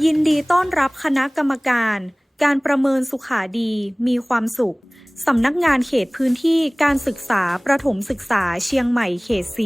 ยินดีต้อนรับคณะกรรมการ การประเมินสุขาดีมีความสุข สำนักงานเขตพื้นที่การศึกษาประถมศึกษาเชียงใหม่เขต 4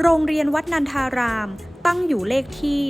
โรงเรียนวัดนันทาราม ตั้งอยู่เลขที่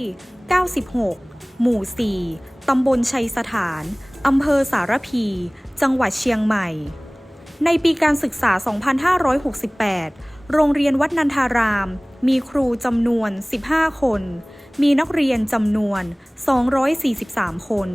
96 หมู่ 4 ตำบลชัยสถาน อำเภอสารพี จังหวัดเชียงใหม่ ในปีการศึกษา 2568 โรงเรียนวัดนันทาราม มีครูจำนวน 15 คน มีนักเรียนจำนวน 243 คน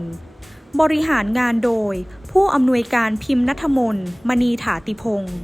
บริหารงานโดย ผู้อำนวยการพิมพ์นัทมนมณีถาติพงศ์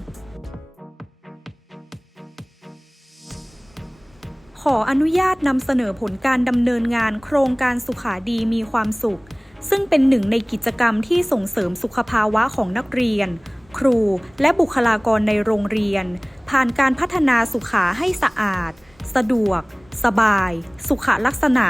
ขออนุญาตนำเสนอผลการดำเนินงานโครงการสุขาดีมีความสุข ซึ่งเป็นหนึ่งในกิจกรรมที่ส่งเสริมสุขภาวะของนักเรียน ครู และบุคลากรในโรงเรียน ผ่านการพัฒนาสุขาให้สะอาด สะดวก สบาย สุขลักษณะ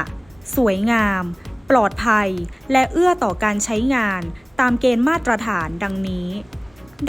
สวยงาม ปลอดภัย และเอื้อต่อการใช้งาน ตามเกณฑ์มาตรฐานดังนี้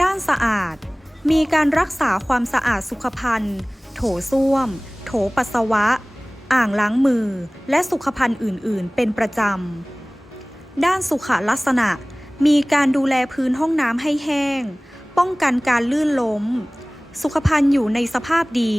ด้านสะอาด มีการรักษาความสะอาดสุขภัณฑ์ โถส้วม โถปัสสาวะ อ่างล้างมือ และสุขภัณฑ์อื่น ๆ เป็นประจำด้านสุขลักษณะ มีการดูแลพื้นห้องน้ำให้แห้ง ป้องกันการลื่นล้ม สุขภัณฑ์อยู่ในสภาพดี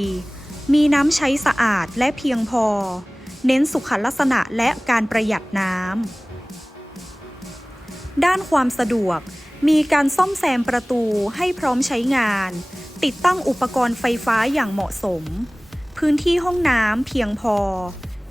มีน้ำใช้สะอาดและเพียงพอ เน้นสุขลักษณะและการประหยัดน้ำ ด้านความสะดวก มีการซ่อมแซมประตูให้พร้อมใช้งาน ติดตั้งอุปกรณ์ไฟฟ้าอย่างเหมาะสม พื้นที่ห้องน้ำเพียงพอ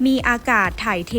มีอากาศถ่ายเท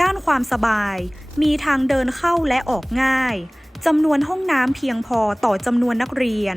ด้านความสบาย มีทางเดินเข้าและออกง่าย จำนวนห้องน้ำเพียงพอต่อจำนวนนักเรียน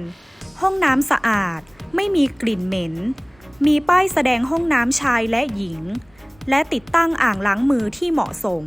ห้องน้ำสะอาด ไม่มีกลิ่นเหม็น มีป้ายแสดงห้องน้ำชายและหญิง และติดตั้งอ่างล้างมือที่เหมาะสม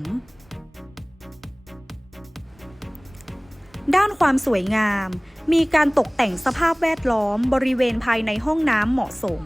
ด้านความสวยงาม มีการตกแต่งสภาพแวดล้อมบริเวณภายในห้องน้ำเหมาะสม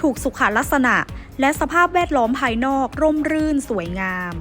ถูกสุขลักษณะ และสภาพแวดล้อมภายนอกร่มรื่นสวยงาม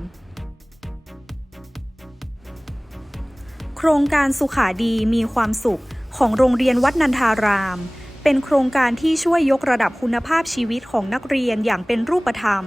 โครงการสุขาดีมีความสุขของโรงเรียนวัดนันทาราม เป็นโครงการที่ช่วยยกระดับคุณภาพชีวิตของนักเรียนอย่างเป็นรูปธรรม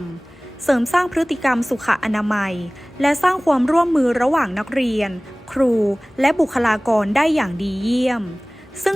เสริมสร้างพฤติกรรมสุขอนามัย และสร้างความร่วมมือระหว่างนักเรียน ครูและบุคลากรได้อย่างดีเยี่ยม ซึ่ง